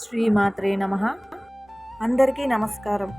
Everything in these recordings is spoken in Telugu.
శ్రీమాత్రే నమ. అందరికీ నమస్కారం.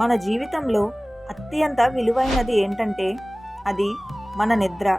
మన జీవితంలో అత్యంత విలువైనది ఏంటంటే అది మన నిద్ర.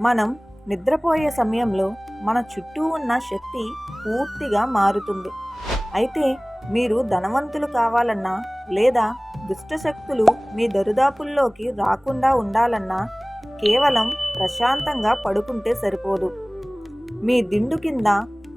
మనం నిద్రపోయే సమయంలో మన చుట్టూ ఉన్న శక్తి పూర్తిగా మారుతుంది. అయితే మీరు ధనవంతులు కావాలన్నా లేదా దుష్టశక్తులు మీ దరిదాపుల్లోకి రాకుండా ఉండాలన్నా కేవలం ప్రశాంతంగా పడుకుంటే సరిపోదు. మీ దిండు కింద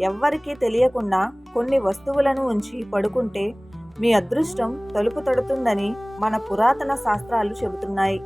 ఎవ్వరికీ తెలియకుండా కొన్ని వస్తువులను ఉంచి పడుకుంటే మీ అదృష్టం తలుపు తడుతుందని మన పురాతన శాస్త్రాలు చెబుతున్నాయి.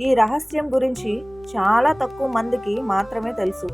ఈ రహస్యం గురించి చాలా తక్కువ మందికి మాత్రమే తెలుసు.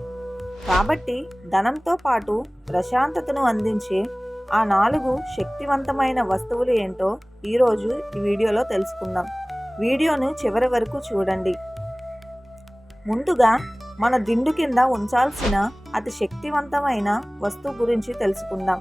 కాబట్టి ధనంతో పాటు ప్రశాంతతను అందించే ఆ నాలుగు శక్తివంతమైన వస్తువులు ఏంటో ఈరోజు ఈ వీడియోలో తెలుసుకుందాం. వీడియోను చివరి వరకు చూడండి. ముందుగా మన దిండు కింద ఉంచాల్సిన అతి శక్తివంతమైన వస్తువు గురించి తెలుసుకుందాం.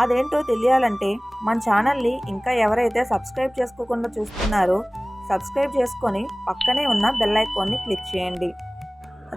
అదేంటో తెలియాలంటే మన ఛానల్ని ఇంకా ఎవరైతే సబ్స్క్రైబ్ చేసుకోకుండా చూస్తున్నారో సబ్స్క్రైబ్ చేసుకొని పక్కనే ఉన్న బెల్ ఐకాన్ని క్లిక్ చేయండి.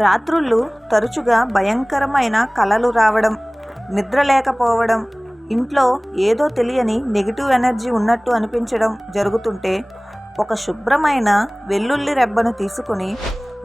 రాత్రుళ్ళు తరచుగా భయంకరమైన కలలు రావడం నిద్ర లేకపోవడం ఇంట్లో ఏదో తెలియని నెగిటివ్ ఎనర్జీ ఉన్నట్టు అనిపించడం జరుగుతుంటే ఒక శుభ్రమైన వెల్లుల్లి రెబ్బను తీసుకుని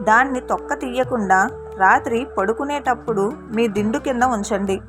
దాన్ని తొక్క తీయకుండా రాత్రి పడుకునేటప్పుడు మీ దిండు కింద ఉంచండి.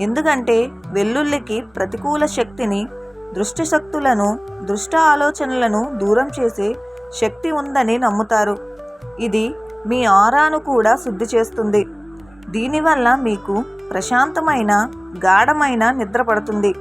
ఎందుకంటే వెల్లుల్లికి ప్రతికూల శక్తిని దృష్టి శక్తులను దృష్ట ఆలోచనలను దూరం చేసే శక్తి ఉందని నమ్ముతారు. ఇది మీ ఆరాను కూడా శుద్ధి చేస్తుంది. దీనివల్ల మీకు ప్రశాంతమైన గాఢమైన నిద్ర పడుతుంది.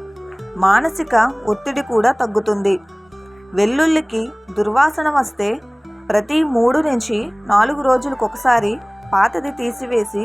మానసిక ఒత్తిడి కూడా తగ్గుతుంది. వెల్లుల్లికి దుర్వాసన వస్తే ప్రతి మూడు నుంచి నాలుగు రోజులకు ఒకసారి పాతది తీసివేసి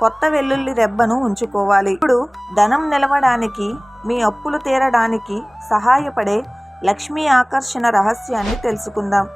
కొత్త వెల్లుల్లి రెబ్బను ఉంచుకోవాలి. ఇప్పుడు ధనం నిలవడానికి మీ అప్పులు తీరడానికి సహాయపడే లక్ష్మీ ఆకర్షణ రహస్యాన్ని తెలుసుకుందాం.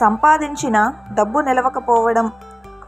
సంపాదించిన డబ్బు నిలవకపోవడం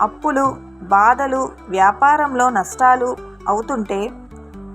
అప్పులు బాధలు వ్యాపారంలో నష్టాలు అవుతుంటే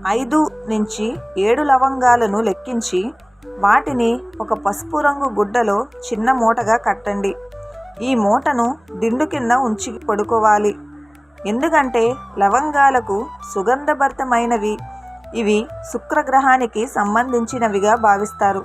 ఐదు నుంచి ఏడు లవంగాలను లెక్కించి వాటిని ఒక పసుపు రంగు గుడ్డలో చిన్న మూటగా కట్టండి. ఈ మూటను దిండు కింద ఉంచి పడుకోవాలి. ఎందుకంటే లవంగాలకు సుగంధభరితమైనవి. ఇవి శుక్రగ్రహానికి సంబంధించినవిగా భావిస్తారు.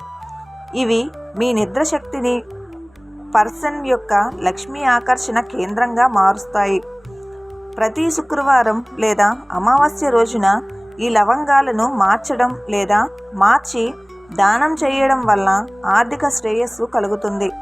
ఇవి మీ నిద్రశక్తిని పర్సన్ యొక్క లక్ష్మీ ఆకర్షణ కేంద్రంగా మారుస్తాయి. ప్రతి శుక్రవారం లేదా అమావాస్య రోజున ఈ లవంగాలను మార్చడం లేదా మార్చి దానం చేయడం వల్ల ఆర్థిక శ్రేయస్సు కలుగుతుంది.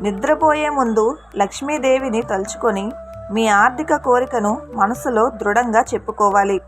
నిద్రపోయే ముందు లక్ష్మీదేవిని తలుచుకొని మీ ఆర్థిక కోరికను మనసులో దృఢంగా చెప్పుకోవాలి.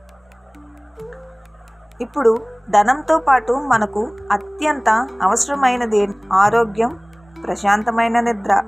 ఇప్పుడు ధనంతో పాటు మనకు అత్యంత అవసరమైనది ఆరోగ్యం ప్రశాంతమైన నిద్ర.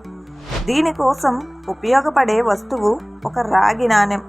దీనికోసం ఉపయోగపడే వస్తువు ఒక రాగి నాణెం.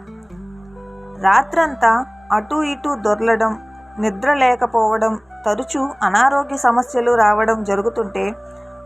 రాత్రంతా అటు ఇటు దొర్లడం. నిద్ర లేకపోవడం తరచూ అనారోగ్య సమస్యలు రావడం జరుగుతుంటే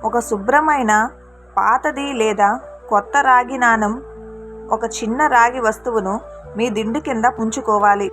ఒక శుభ్రమైన పాతది లేదా కొత్త రాగి నాణం ఒక చిన్న రాగి వస్తువును మీ దిండు కింద ఉంచుకోవాలి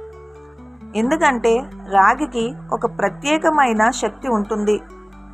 ఎందుకంటే రాగికి ఒక ప్రత్యేకమైన శక్తి ఉంటుంది.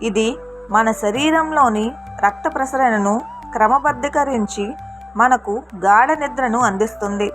ఇది మన శరీరంలోని రక్త ప్రసరణను క్రమబద్ధీకరించి మనకు గాఢ నిద్రను అందిస్తుంది.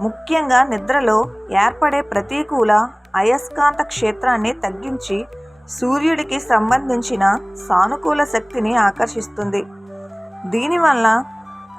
ముఖ్యంగా నిద్రలో ఏర్పడే ప్రతికూల అయస్కాంత క్షేత్రాన్ని తగ్గించి సూర్యుడికి సంబంధించిన సానుకూల శక్తిని ఆకర్షిస్తుంది. దీనివల్ల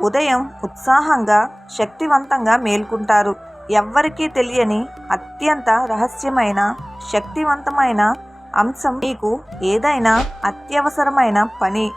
ఉదయం ఉత్సాహంగా శక్తివంతంగా మేల్కుంటారు. ఎవ్వరికీ తెలియని అత్యంత రహస్యమైన శక్తివంతమైన అంశం మీకు ఏదైనా అత్యవసరమైన పని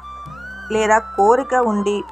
లేదా కోరిక ఉండి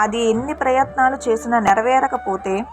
అది ఎన్ని ప్రయత్నాలు చేసినా నెరవేరకపోతే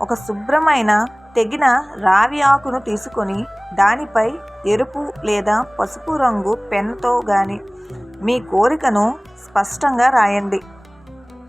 ఒక శుభ్రమైన తెగిన రావి ఆకును తీసుకొని దానిపై ఎరుపు లేదా పసుపు రంగు పెన్తో గాని మీ కోరికను స్పష్టంగా రాయండి.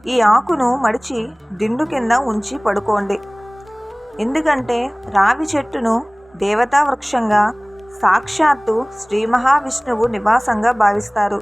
ఈ ఆకును మడిచి దిండు కింద ఉంచి పడుకోండి. ఎందుకంటే రావి చెట్టును దేవతా వృక్షంగా సాక్షాత్తు శ్రీ మహావిష్ణువు నివాసంగా భావిస్తారు.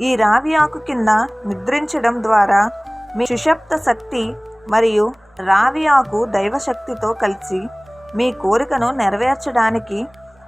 ఈ రావి ఆకు కింద నిద్రించడం ద్వారా మీ సుషప్త శక్తి మరియు రావి ఆకు దైవశక్తితో కలిసి మీ కోరికను నెరవేర్చడానికి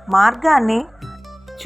మార్గాన్ని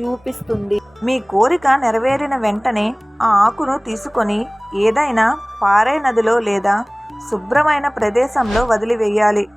చూపిస్తుంది. మీ కోరిక నెరవేరిన వెంటనే ఆ ఆకును తీసుకొని ఏదైనా పారే నదిలో లేదా శుభ్రమైన ప్రదేశంలో వదిలివేయాలి.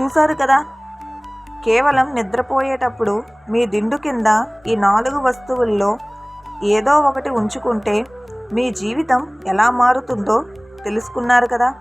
చూశారు కదా? కేవలం నిద్రపోయేటప్పుడు మీ దిండు కింద ఈ నాలుగు వస్తువుల్లో ఏదో ఒకటి ఉంచుకుంటే మీ జీవితం ఎలా మారుతుందో తెలుసుకున్నారు కదా?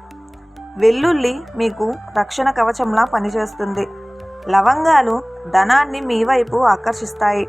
వెల్లుల్లి మీకు రక్షణ కవచంలా పనిచేస్తుంది. లవంగాలు ధనాన్ని మీ వైపు ఆకర్షిస్తాయి.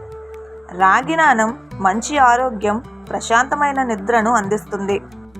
రాగినానం మంచి ఆరోగ్యం ప్రశాంతమైన నిద్రను అందిస్తుంది.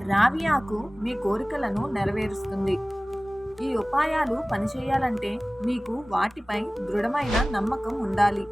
రావి ఆకు మీ కోరికలను నెరవేరుస్తుంది. ఈ ఉపాయాలు పనిచేయాలంటే మీకు వాటిపై దృఢమైన నమ్మకం ఉండాలి.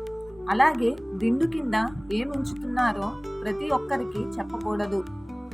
అలాగే దిండు కింద ఏముంచుతున్నారో ప్రతి ఒక్కరికి చెప్పకూడదు.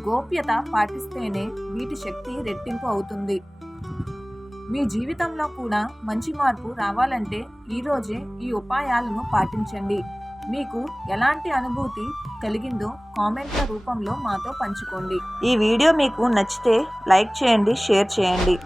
గోప్యత పాటిస్తేనే వీటి శక్తి రెట్టింపు అవుతుంది. మీ జీవితంలో కూడా మంచి మార్పు రావాలంటే ఈరోజే ఈ ఉపాయాలను పాటించండి. మీకు ఎలాంటి అనుభూతి కలిగిందో కామెంట్ల రూపంలో మాతో పంచుకోండి. ఈ వీడియో మీకు నచ్చితే లైక్ చేయండి షేర్ చేయండి.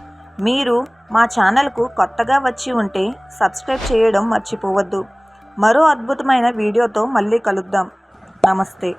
మీరు మా ఛానల్కు కొత్తగా వచ్చి ఉంటే సబ్స్క్రైబ్ చేయడం మర్చిపోవద్దు. మరో అద్భుతమైన వీడియోతో మళ్ళీ కలుద్దాం. నమస్తే.